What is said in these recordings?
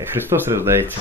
Е, Христос рождається.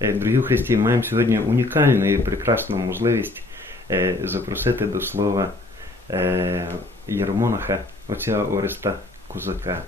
Е, Дорогі у Христі, маємо сьогодні унікальну і прекрасну можливість е, запросити до слова єромонаха, отця Ореста Козака,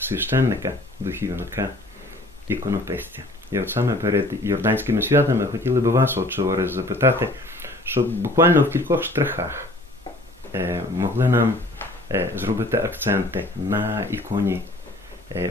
священника, духівника, іконописця. І от саме перед Йорданськими святами хотіли би вас, отче Орест, запитати, щоб буквально в кількох штрихах могли нам зробити акценти на іконі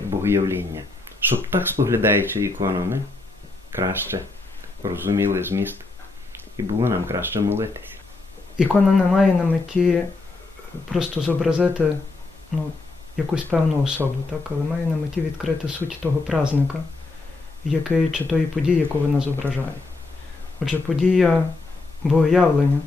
Богоявління, щоб так споглядаючи ікону, ми краще розуміли зміст і було нам краще молитися. Ікона не має на меті просто зобразити ну, якусь певну особу, так? але має на меті відкрити суть того празника, який, чи тої події, яку вона зображає. Отже, подія богоявлення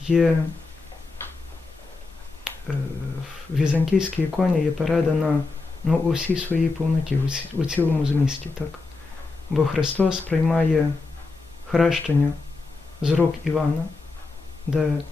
є е, в візантійській іконі є передана ну, у всій своїй повноті, у, цілому змісті. Так? Бо Христос приймає хрещення з рук Івана, де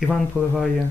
Іван поливає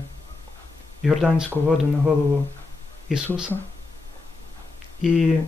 йорданську воду на голову Ісуса. І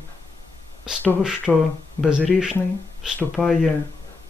з того, що безгрішний вступає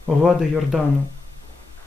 у води Йордану,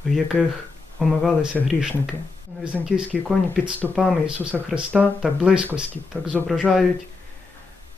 в яких омивалися грішники. На візантійській іконі під стопами Ісуса Христа, так близькості, так зображають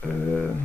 е,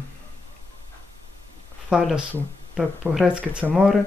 фалясу, так по-грецьки це море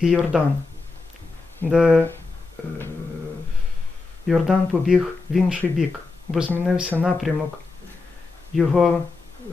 і Йордан, де е, Йордан побіг в інший бік, бо змінився напрямок його, е,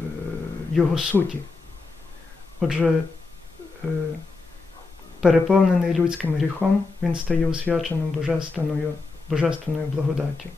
його суті. Отже, переповнений людським гріхом, він стає освяченим божественною, божественною благодаттю.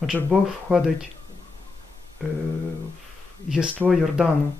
Отже, Бог входить єство Йордану,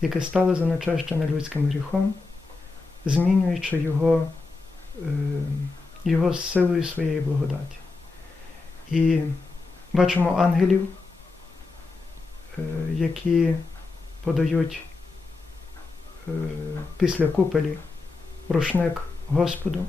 яке стало занечищене людським гріхом, змінюючи його, е, його силою своєї благодаті. І бачимо ангелів, е, які подають е, після купелі рушник Господу,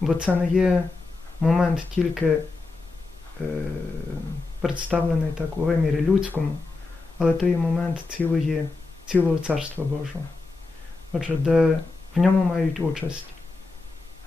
бо це не є момент тільки представлений так у вимірі людському, але то є момент цілої, цілого Царства Божого. Отже, де в ньому мають участь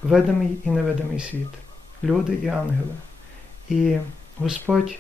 видимий і невидимий світ, люди і ангели. І Господь,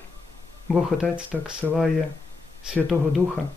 Бог Отець, так силає Святого Духа,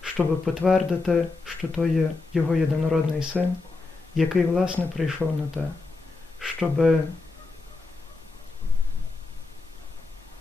щоб потвердити, що то є Його єдинородний син, який, власне, прийшов на те, щоб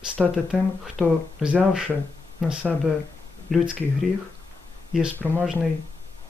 стати тим, хто, взявши на себе людський гріх, є спроможний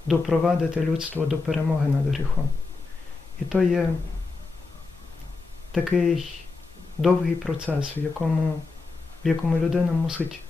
допровадити людство до перемоги над гріхом. І то є такий довгий процес, в якому, в якому людина мусить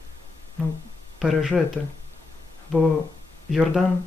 ну, пережити. Бо Йордан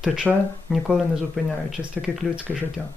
тече, ніколи не зупиняючись, так як людське життя.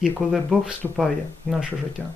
І коли Бог вступає в наше життя,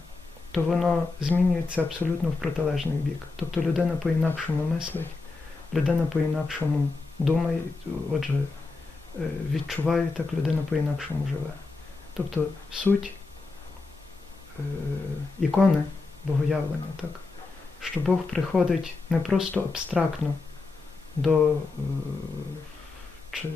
то воно змінюється абсолютно в протилежний бік. Тобто людина по-інакшому мислить, людина по-інакшому думає, отже, е, відчуває, так людина по-інакшому живе. Тобто суть е, ікони богоявлення, так? що Бог приходить не просто абстрактно до е, чи,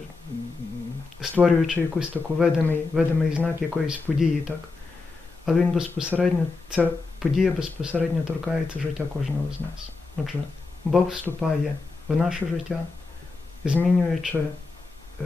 створюючи якусь таку видимий, видимий знак якоїсь події, так? але він безпосередньо, ця подія безпосередньо торкається життя кожного з нас. Отже, Бог вступає в наше життя, змінюючи е,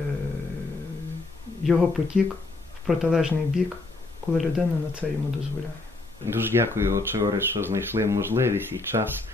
його потік в протилежний бік, коли людина на це йому дозволяє. Дуже дякую, Орест, що знайшли можливість і час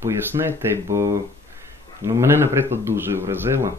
пояснити, бо ну, мене, наприклад, дуже вразило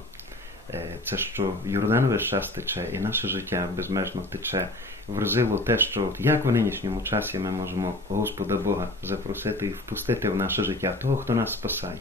е, це, що Йордан весь час тече, і наше життя безмежно тече. Вразило те, що як в нинішньому часі ми можемо Господа Бога запросити і впустити в наше життя того, хто нас спасає.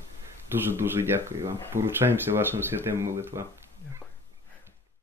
Дуже дуже дякую вам. Поручаємося вашим святим молитвам.